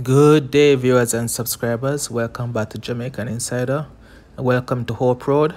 Good day, viewers and subscribers. Welcome back to Jamaican Insider. Welcome to Hope Road.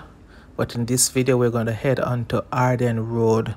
But in this video, we're going to head on to Ardenne Road.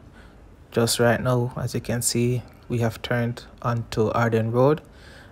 Just right now, as you can see, we have turned onto Ardenne Road.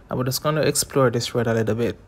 And we're just going to explore this road a little bit.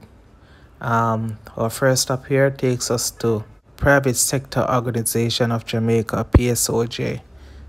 Um, our first stop here takes us to Private Sector Organization of Jamaica, PSOJ.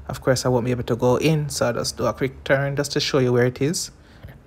Of course, I won't be able to go in, so I'll just do a quick turn just to show you where it is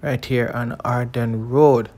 right here on Ardenne Road.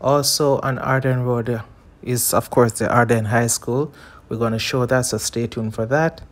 Also on Ardenne Road is of course the Arden High School. We're going to show that, so stay tuned for that.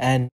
And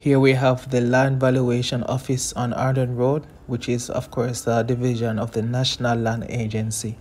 here we have the Land Valuation Office on Ardenne Road, which is, of course, the division of the National Land Agency.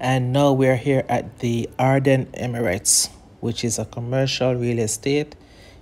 And now we're here at the Ardenne Emirates, which is a commercial real estate.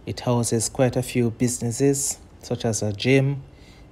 It houses quite a few businesses, such as a gym,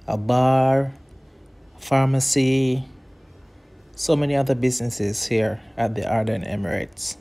a bar, pharmacy, so many other businesses here at the Ardenne Emirates.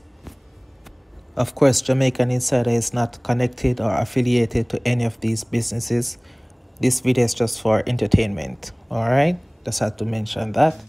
Of course, Jamaican Insider is not connected or affiliated to any of these businesses. This video is just for entertainment. Alright, just had to mention that.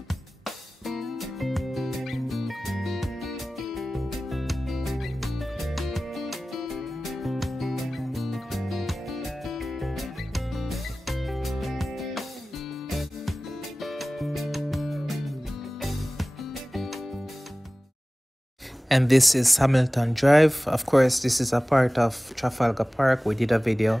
And this is Hamilton Drive. Of course, this is a part of Trafalgar Park. We did a video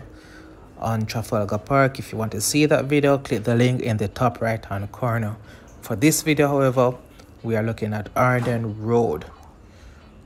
on Trafalgar Park. If you want to see that video, click the link in the top right hand corner. For this video, however, we are looking at Ardenne Road.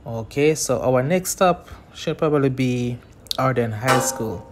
Okay, so our next stop should probably be Ardenne High School.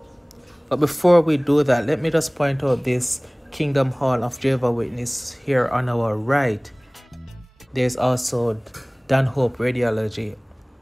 But before we do that, let me just point out this Kingdom Hall of Jehovah Witness here on our right. There's also Danhope Radiology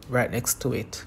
right next to it.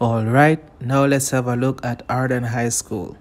Alright, now let's have a look at Ardenne High School.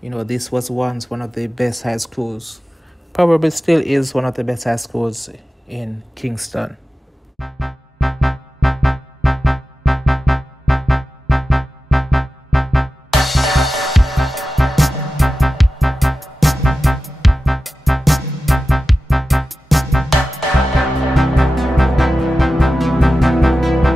You know, this was once one of the best high schools. Probably still is one of the best high schools in Kingston.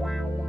wow.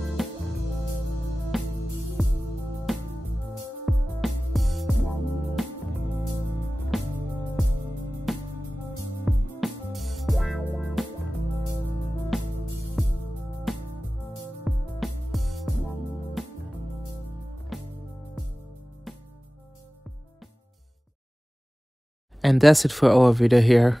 And that's it for our video here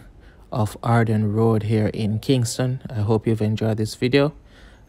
of Ardenne Road here in Kingston. I hope you've enjoyed this video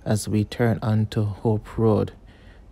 as we turn onto Hope Road.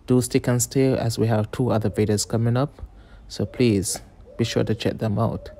Do stick and stay as we have two other videos coming up. So please be sure to check them out.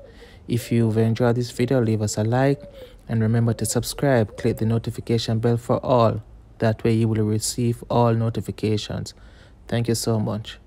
If you've enjoyed this video, leave us a like and remember to subscribe. Click the notification bell for all. That way you will receive all notifications. Thank you so much.